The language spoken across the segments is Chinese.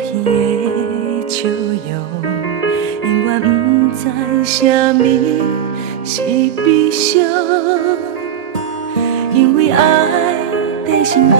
天的笑容，永远不知什么是悲伤，因为爱在心中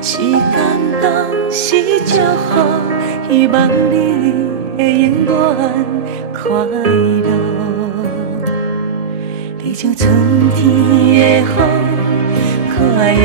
是感动，是祝福，希望你会永远快乐。你像春天的风，可爱的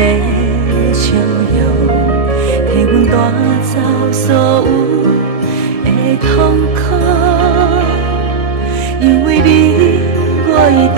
会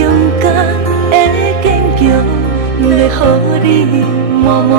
勇敢会坚强，要予你满满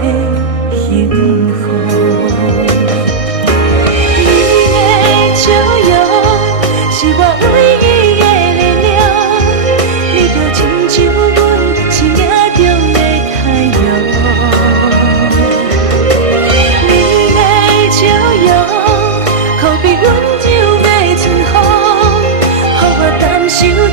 的幸福。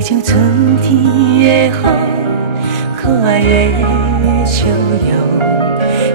你像春天的风，可爱的笑容，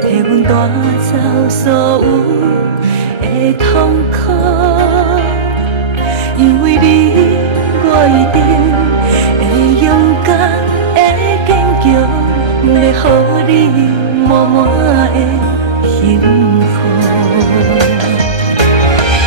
替阮带走所有的痛苦。因为你，我一定会勇敢会坚强，要予你满满的幸福。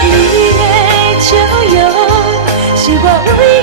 你的笑容是我唯一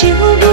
就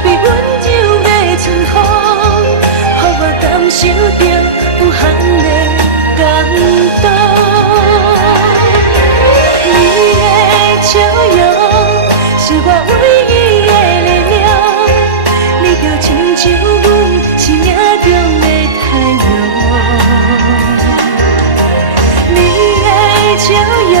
笑容，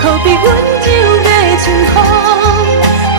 可比温柔的春风，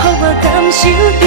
让我感受着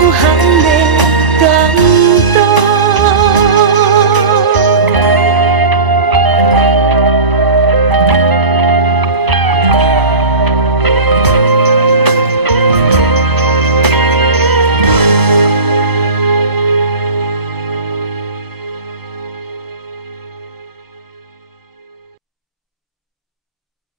无限的感